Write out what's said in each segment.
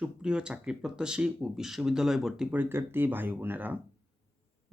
সুপ্রিয় চাকরি প্রত্যাশী ও বিশ্ববিদ্যালয় ভর্তি পরীক্ষার্থী ভাই বোনেরা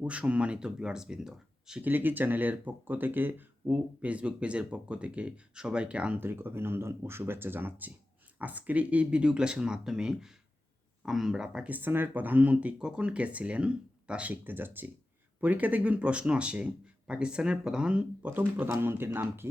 ও সম্মানিত ভিউয়ার্সবৃন্দ শিখিলিকি চ্যানেলের পক্ষ থেকে ও ফেসবুক পেজের পক্ষ থেকে সবাইকে আন্তরিক অভিনন্দন ও শুভেচ্ছা জানাচ্ছি। আজকের এই ভিডিও ক্লাসের মাধ্যমে আমরা পাকিস্তানের প্রধানমন্ত্রী কখন কে ছিলেন তা শিখতে যাচ্ছি। পরীক্ষা দেখবেন প্রশ্ন আসে, পাকিস্তানের প্রধান, প্রথম প্রধানমন্ত্রীর নাম কি?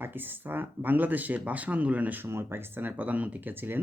পাকিস্তান বাংলাদেশের ভাষা আন্দোলনের সময় পাকিস্তানের প্রধানমন্ত্রী কে ছিলেন?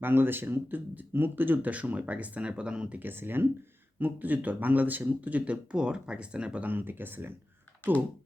বাংলাদেশের মুক্তি, মুক্তিযুদ্ধের সময় পাকিস্তানের প্রধানমন্ত্রী কে ছিলেন? মুক্তিযুদ্ধ, বাংলাদেশের মুক্তিযুদ্ধের পর পাকিস্তানের প্রধানমন্ত্রী কে ছিলেন? তো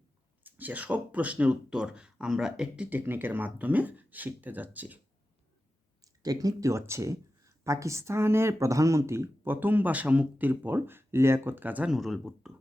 সে সব প্রশ্নের উত্তর আমরা একটি টেকনিকের মাধ্যমে শিখতে যাচ্ছি। টেকনিকটি হচ্ছে, পাকিস্তানের প্রধানমন্ত্রী প্রথম ভাষা মুক্তির পর লিয়াকত কাজা নুরুল ভুট্টো।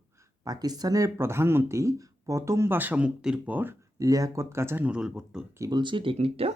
পাকিস্তানের প্রধানমন্ত্রী প্রথম ভাষা মুক্তির পর লিয়াকত কাজা নুরুল ভুট্টো। কী বলছি টেকনিকটা?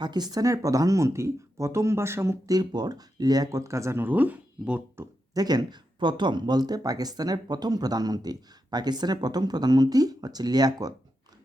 পাকিস্তানের প্রধানমন্ত্রী প্রথম ভাষা মুক্তির পর লিয়াকত কাজা নুরুল ভুট্টো। দেখেন, প্রথম বলতে পাকিস্তানের প্রথম প্রধানমন্ত্রী। পাকিস্তানের প্রথম প্রধানমন্ত্রী হচ্ছে লিয়াকত।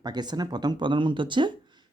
পাকিস্তানের প্রথম প্রধানমন্ত্রী হচ্ছে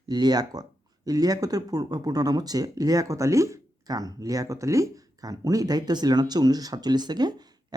লিয়াকত। এই লিয়াকতের পূর্ণ নাম হচ্ছে লিয়াকত আলী খান। লিয়াকত আলী খান। উনি দায়িত্ব ছিলেন হচ্ছে উনিশশো সাতচল্লিশ থেকে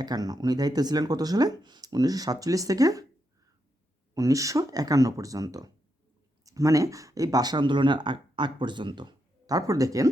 একান্ন। উনি দায়িত্ব ছিলেন কত সালে? উনিশশো সাতচল্লিশ থেকে উনিশশো একান্ন পর্যন্ত। মানে এই ভাষা আন্দোলনের আগ পর্যন্ত। তারপর দেখেন,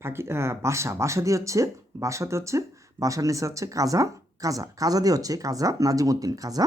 ফাঁকি বাসা। ভাষা দিয়ে হচ্ছে, বাসাতে হচ্ছে, বাসার নিচে হচ্ছে কাজা কাজা। কাজা দিয়ে হচ্ছে কাজা, নাজিমুদ্দিন কাজা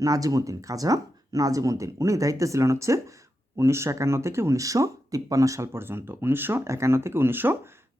নাজিমুদ্দিন কাজা, নাজিমুদ্দিন। উনি দায়িত্বে ছিলেন হচ্ছে উনিশশো একান্ন থেকে উনিশশো তিপ্পান্ন সাল পর্যন্ত। উনিশশো একান্ন থেকে উনিশশো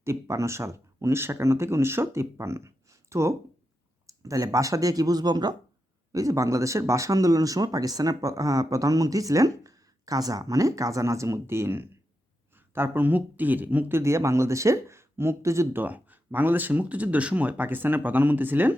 তিপ্পান্ন সাল। উনিশশো একান্ন থেকে উনিশশো তিপ্পান্ন। তো, তাহলে বাসা দিয়ে কি বুঝব আমরা? ওই যে বাংলাদেশের ভাষা আন্দোলনের সময় পাকিস্তানের প্রধানমন্ত্রী ছিলেন কাজা মানে কাজা নাজিমুদ্দিন। তারপর মুক্তির, মুক্তি দিয়ে বাংলাদেশের মুক্তিযুদ্ধ। বাংলাদেশের মুক্তিযুদ্ধের সময় পাকিস্তানের প্রধানমন্ত্রী ছিলেন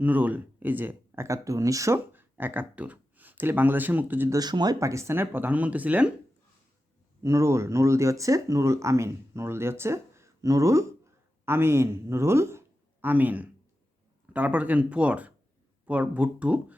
নুরুল, এই যে একাত্তর, উনিশশো একাত্তর। তাহলে বাংলাদেশের মুক্তিযুদ্ধের সময় পাকিস্তানের প্রধানমন্ত্রী ছিলেন নুরুল। নুরুল দিয়ে হচ্ছে নুরুল আমিন। নুরুল দিয়ে হচ্ছে নুরুল আমিন। নুরুল আমিন। তারপর কেন পর পর ভুট্টু।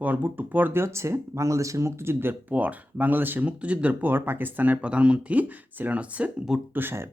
পর ভুট্টু পর দিয়ে হচ্ছে বাংলাদেশের মুক্তিযুদ্ধের পর, বাংলাদেশের মুক্তিযুদ্ধের পর পাকিস্তানের প্রধানমন্ত্রী ছিলেন হচ্ছে ভুট্টু সাহেব।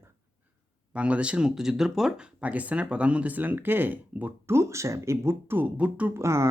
বাংলাদেশের মুক্তিযুদ্ধের পর পাকিস্তানের প্রধানমন্ত্রী ছিলেন কে? ভুট্টু সাহেব। এই ভুট্টু, ভুট্টুর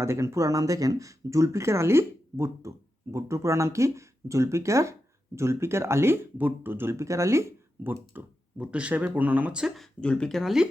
দেখেন পুরা নাম দেখেন, জুলফিকার আলী ভুট্টু। ভুট্টুর পুরা নাম কি? জুলফিকার জুলফিকার আলী ভুট্টু, জুলফিকার আলী ভুট্টু। ভুট্টু সাহেবের পূর্ণ নাম হচ্ছে জুলফিকার আলী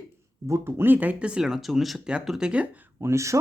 ভুট্টু। উনি দায়িত্বে ছিলেন হচ্ছে উনিশশো তিয়াত্তর থেকে উনিশশো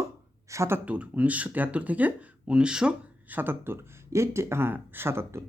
সাতাত্তর, উনিশশো তিয়াত্তর থেকে উনিশশো সাতাত্তর। এই হ্যাঁ সাতাত্তর।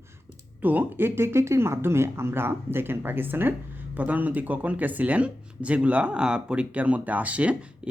তো এই টেকনিকটির মাধ্যমে আমরা দেখেন পাকিস্তানের প্রধানমন্ত্রী কখন কে ছিলেন যেগুলা পরীক্ষার মধ্যে আসে,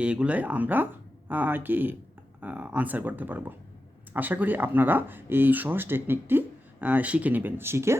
এগুলাই আমরা কি আনসার করতে পারব। আশা করি আপনারা এই সহজ টেকনিকটি শিখে নেবেন। শিখে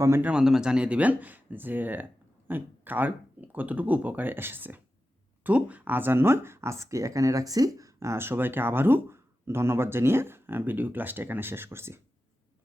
কমেন্টের মাধ্যমে জানিয়ে দিবেন যে, কার কতটুকু উপকারে এসেছে। তো আজ আর নয়। আজকে এখানে রাখছি। সবাইকে আবারও ধন্যবাদ জানিয়ে ভিডিও ক্লাসটা এখানে শেষ করছি।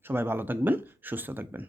সবাই ভালো থাকবেন, সুস্থ থাকবেন।